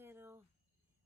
channel.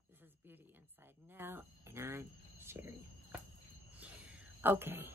This is Beauty Inside Now, and I'm Sherry. Okay,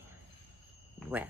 well,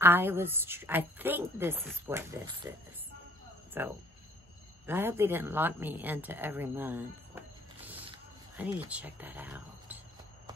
I was, I think this is what this is. So, I hope they didn't lock me into every month. I need to check that out.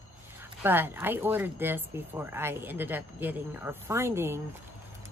But I ordered this before I ended up getting or finding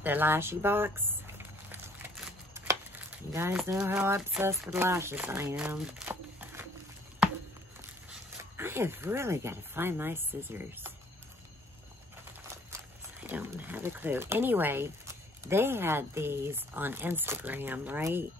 the Lashy box. You guys know how obsessed with lashes I am. I have really got to find my scissors. I don't have a clue. Anyway, they had these on Instagram, right?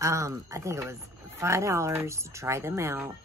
Um, I think it was $5 to try them out.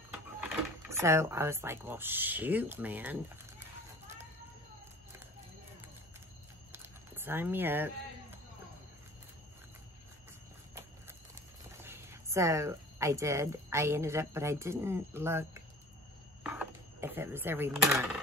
So I was like, well, shoot, man. Sign me up. So I did. I ended up, but I didn't look if it was every month.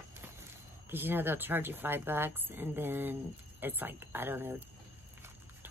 Because, you know, they'll charge you five bucks and then it's like, I don't know,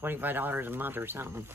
$25 a month or something.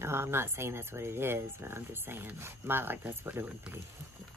No, I'm not saying that's what it is, but I'm just saying, my like that's what it would be.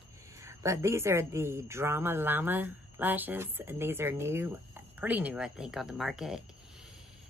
but these are the Drama Llama lashes, and these are new, pretty new, I think, on the market.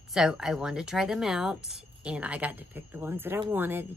So I wanted to try them out, and I got to pick the ones that I wanted.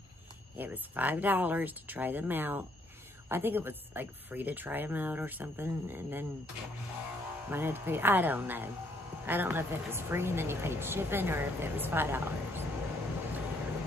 It was $5 to try them out. I think it was like free to try them out or something, and then I had to pay, I don't know. I don't know if it was free and then you paid shipping or if it was $5.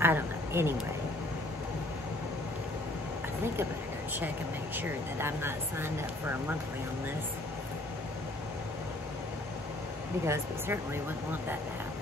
I don't know. Anyway, I think I better go check and make sure that I'm not signed up for a monthly on this. Because we certainly wouldn't want that to happen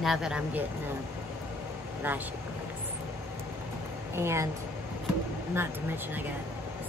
now that I'm getting a lashy box. And not to mention I got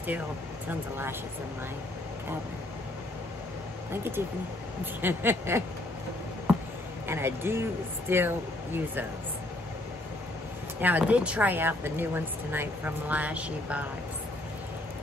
still tons of lashes in my cabinet. Thank you, Tiffany. and I do still use those. Now, I did try out the new ones tonight from Lashy Box.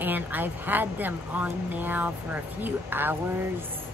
And I've had them on now for a few hours.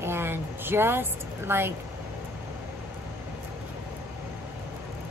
And just like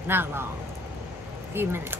Not long. A few minutes,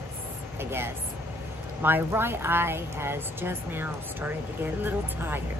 I guess. My right eye has just now started to get a little tired.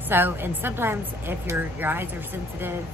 So, and sometimes if your, your eyes are sensitive,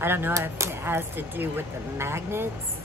I don't know if it has to do with the magnets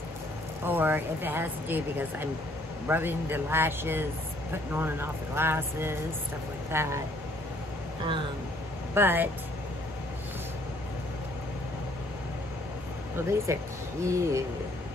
or if it has to do because I'm rubbing the lashes, putting on and off the glasses, stuff like that. Um, but, well, these are cute.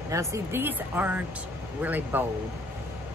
Now see, these aren't really bold.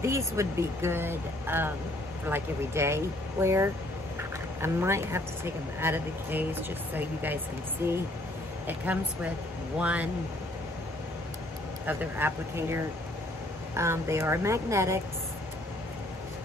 These would be good um, for like everyday wear. I might have to take them out of the case just so you guys can see. It comes with one of their applicator. Um, they are magnetics.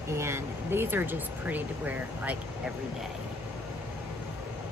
And these are just pretty to wear like every day.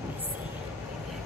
Let me see. Maybe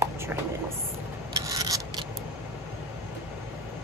I can try this.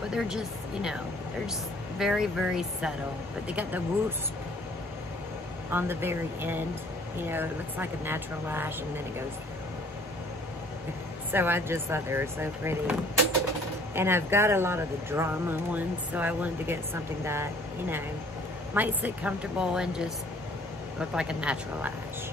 But they're just, you know, they're just very, very subtle. But they got the whoosh on the very end. You know, it looks like a natural lash and then it goes. so I just thought they were so pretty. And I've got a lot of the drama ones, so I wanted to get something that, you know, might sit comfortable and just look like a natural lash.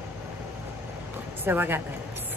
So I got those.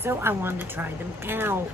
So I wanted to try them out.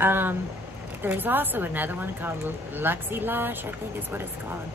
Um, there's also another one called Luxie Lash, I think is what it's called.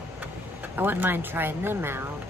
I wouldn't mind trying them out.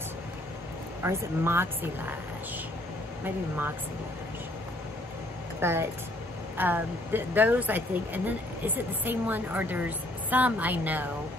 Or is it Moxie Lash? Maybe Moxie Lash. But um, th those, I think, and then is it the same one? Or there's some I know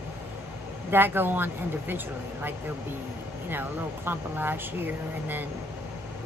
that go on individually. Like there'll be, you know, a little clump of lash here, and then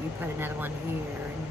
you put another one here. And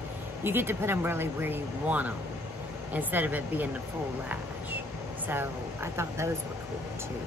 you get to put them really where you want them instead of it being the full lash. So I thought those were cool too.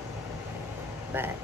But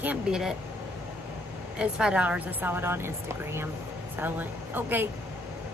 can't beat it. It's five dollars. I saw it on Instagram. So I went, okay.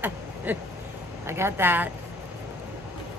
I got that.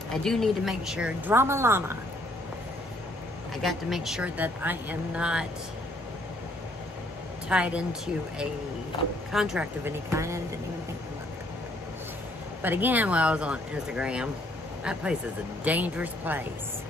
I do need to make sure Drama Llama. I got to make sure that I am not tied into a contract of any kind. But again, while I was on Instagram, That place is a dangerous place.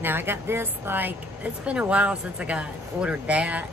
Now I got this like it's been a while since I got ordered that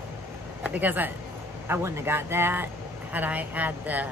because I I wouldn't have got that had I had the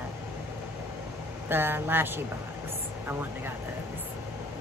the lashy box. I wouldn't have got those.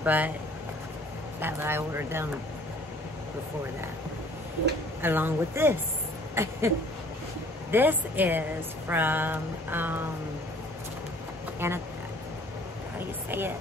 But that I ordered them before that. Along with this. this is from um Anna how do you say it?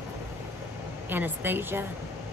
Anastasia.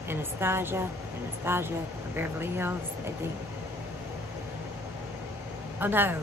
Anastasia. Anastasia of Beverly Hills, I think. Oh no,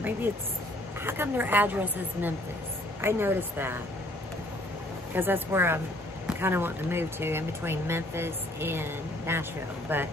maybe it's, how come their address is Memphis? I noticed that. Because that's where I'm kind of wanting to move to, in between Memphis and Nashville. But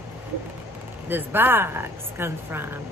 this box comes from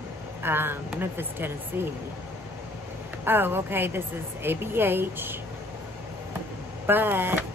um, Memphis, Tennessee. Oh, okay, this is ABH. But,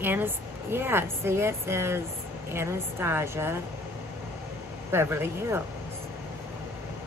Anas yeah, see it says Anastasia, Beverly Hills.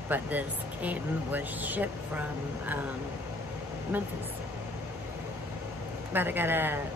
But this Canton was shipped from um, Memphis. But I got a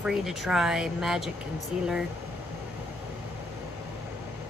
free to try magic concealer.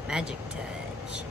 Magic Touch.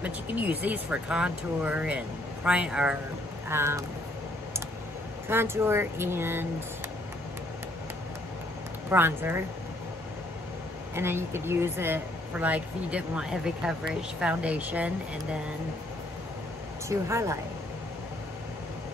But you can use these for contour and prime or um, contour and bronzer. And then you could use it for like if you didn't want heavy coverage foundation and then to highlight.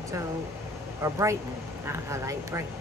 So, or brighten, not highlight, brighten.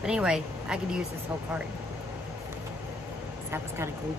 But anyway, I could use this whole card. So that was kind of cool.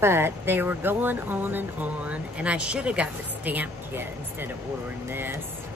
But they were going on and on, and I should have got the stamp kit instead of ordering this.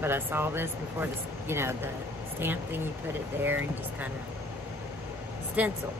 But I saw this before the, you know, the stamp thing, you put it there and just kind of stencil.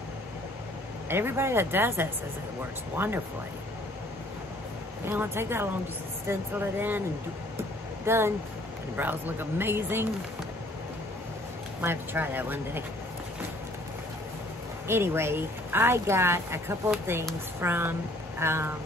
Everybody that does that says it works wonderfully. It don't take that long just to stencil it in and done. And the brows look amazing. Might have to try that one day. Anyway, I got a couple of things from, um,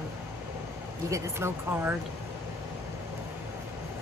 you get this little card.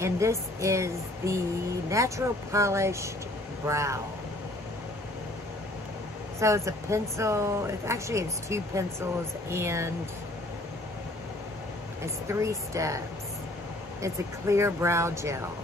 And this is the Natural Polished Brow. So it's a pencil, it's actually it's two pencils and it's three steps. It's a clear brow gel.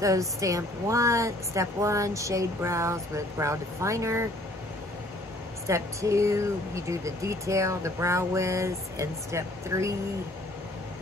So stamp one, step one, shade brows with brow definer. Step two, you do the detail, the brow wiz. And step three,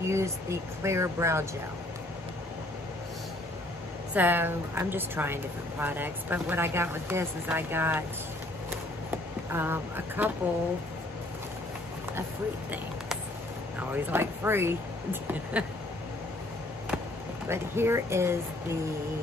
use the clear brow gel. So I'm just trying different products. But what I got with this is I got um, a couple of free things. I always like free. but here is the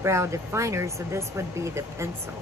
brow definer. So this would be the pencil.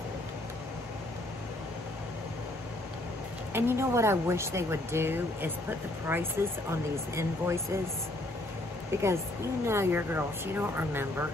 And you know what I wish they would do is put the prices on these invoices. Because you know your girl, she don't remember.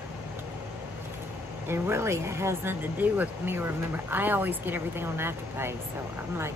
And really, it has nothing to do with me remember. I always get everything on Afterpay. So I'm like,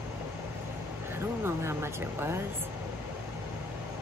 I don't know how much it was.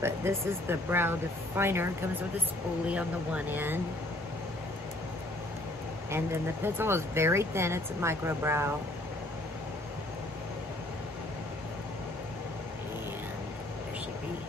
But this is the brow definer. Comes with a spoolie on the one end. And then the pencil is very thin. It's a micro brow.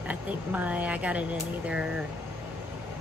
I think my, I got it in either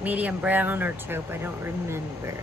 medium brown or taupe. I don't remember.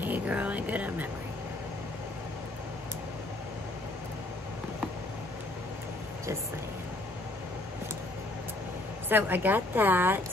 Hey girl, ain't good at memory. Just saying. So I got that.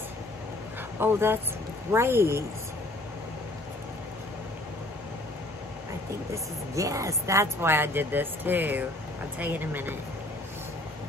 Oh, that's great. I think this is, yes, that's why I did this too. I'll tell you in a minute.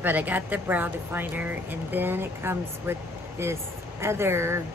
But I got the brow definer and then it comes with this other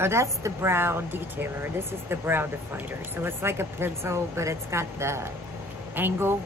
Oh, that's the brow detailer. This is the brow definer. So it's like a pencil, but it's got the angle.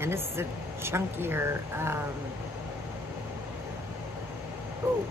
And this is a chunkier, um, ooh,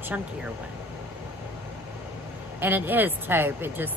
chunkier one. And it is taupe. It just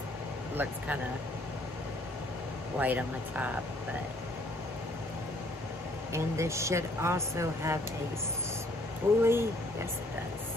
looks kind of white on the top, but And this should also have a spoolie. Yes, it does.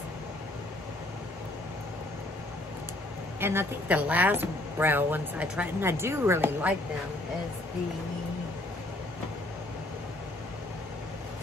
And I think the last brow ones I tried, and I do really like them, is the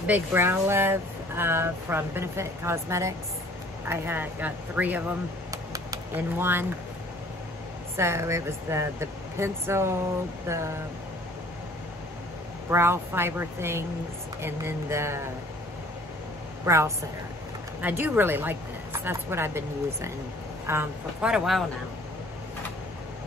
Big Brow Love uh, from Benefit Cosmetics. I had got three of them in one. So it was the, the pencil, the brow fiber things, and then the brow setter. I do really like this. That's what I've been using um, for quite a while now.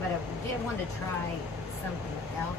But I did want to try something else.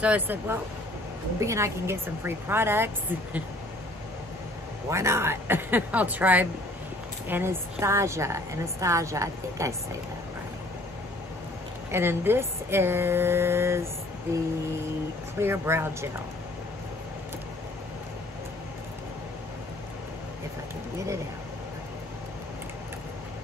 So I said, well, being I can get some free products, why not? I'll try Anastasia. Anastasia, I think I say that right. And then this is the clear brow gel. If I can get it out.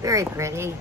Very pretty.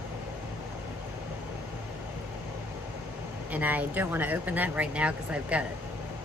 And I don't want to open that right now because I've got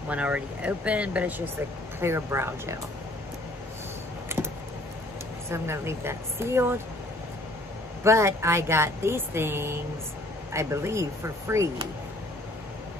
one already open, but it's just a clear brow gel. So I'm to leave that sealed. But I got these things, I believe, for free.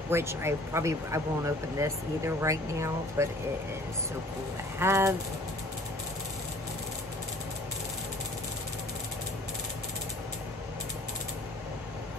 Which I probably, I won't open this either right now, but it is so cool to have.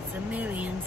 It's a millions.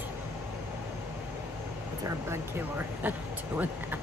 It's our bug killer doing that.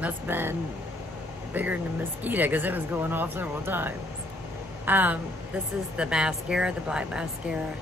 Must have been bigger than a mosquito because it was going off several times. Um, this is the mascara, the black mascara.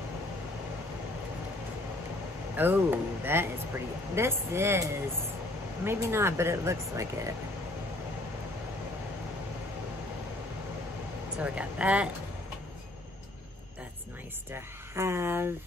Oh, that is pretty. This is, maybe not, but it looks like it. So I got that. That's nice to have.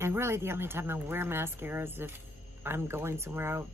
And really the only time I wear mascara is if I'm going somewhere out,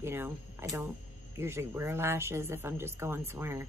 you know, I don't usually wear lashes if I'm just going somewhere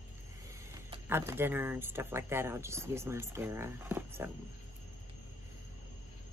out to dinner and stuff like that. I'll just use mascara. So,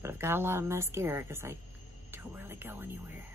but I've got a lot of mascara because I don't really go anywhere.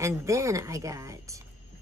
And then I got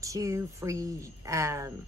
two free um,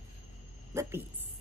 lippies.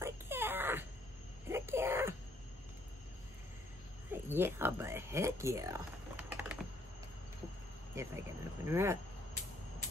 Like, yeah, heck yeah. Yeah, but heck yeah if I can open her up.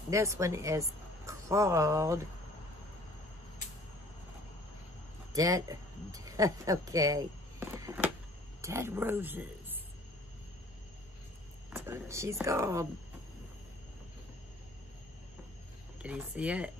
This one is called Dead, okay, Dead Roses. she's called. Can you see it?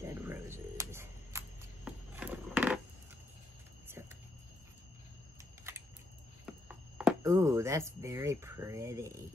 Dead Roses. Ooh, that's very pretty.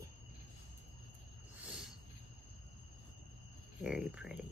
Very pretty.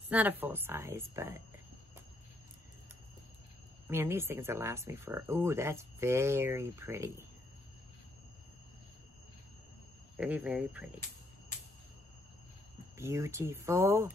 It's not a full size, but man, these things will last me for, ooh, that's very pretty. Very, very pretty. Beautiful.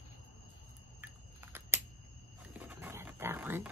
Got that one.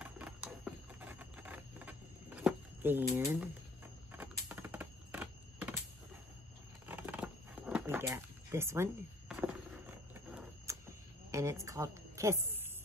Then we got this one. And it's called Kiss.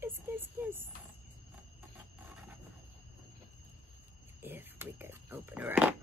Kiss, kiss, kiss. If we could open her up.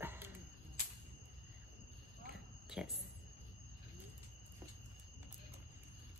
Kiss.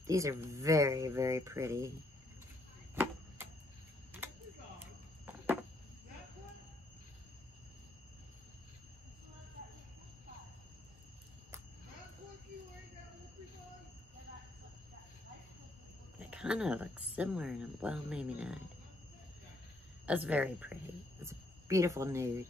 These are very, very pretty. kind of looks similar. Well, maybe not. That's very pretty. It's a beautiful nude.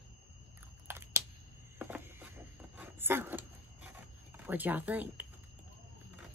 So, what y'all think?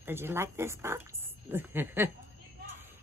Did you like this box? it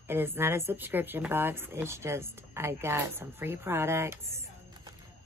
is not a subscription box. It's just I got some free products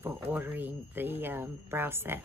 for ordering the um, brow set.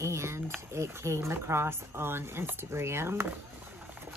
And it came across on Instagram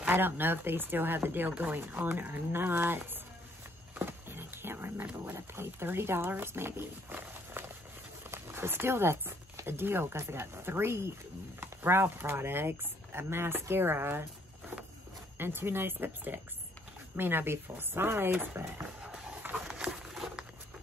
I don't know if they still have the deal going on or not. And I can't remember what I paid. $30 maybe. But still, that's a deal because I got three brow products, a mascara, and two nice lipsticks. May not be full size, but,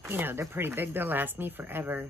you know, they're pretty big. They'll last me forever.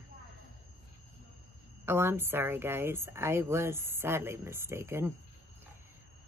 Oh, I'm sorry, guys. I was sadly mistaken.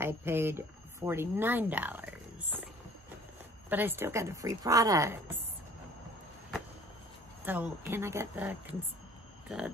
I paid $49. But I still got the free products. So, and I got the, the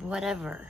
whatever.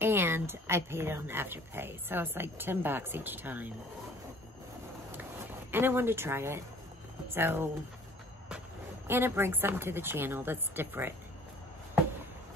And I paid it on Afterpay. So it's like 10 bucks each time. And I wanted to try it. So, and it brings something to the channel that's different.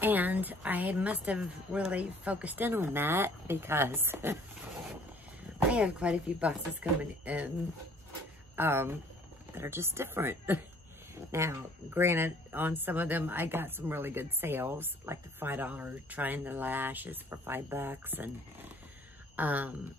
And I must have really focused in on that because I have quite a few boxes coming in um, that are just different. now, granted, on some of them, I got some really good sales, like the $5 trying the lashes for 5 bucks, and um,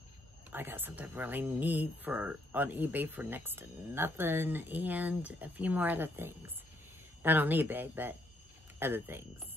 I got something really neat for on eBay for next to nothing, and a few more other things. Not on eBay, but other things.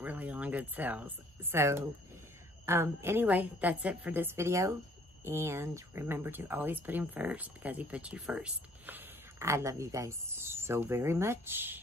Really on good sales. So, um, anyway, that's it for this video. And remember to always put him first because he put you first. I love you guys so very much.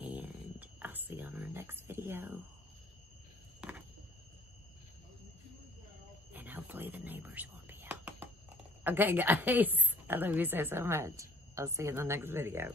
And I'll see you on our next video. And hopefully the neighbors will be out. Okay, guys. I love you so, so much. I'll see you in the next video.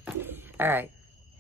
All right.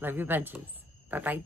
Love you bunches. Bye-bye.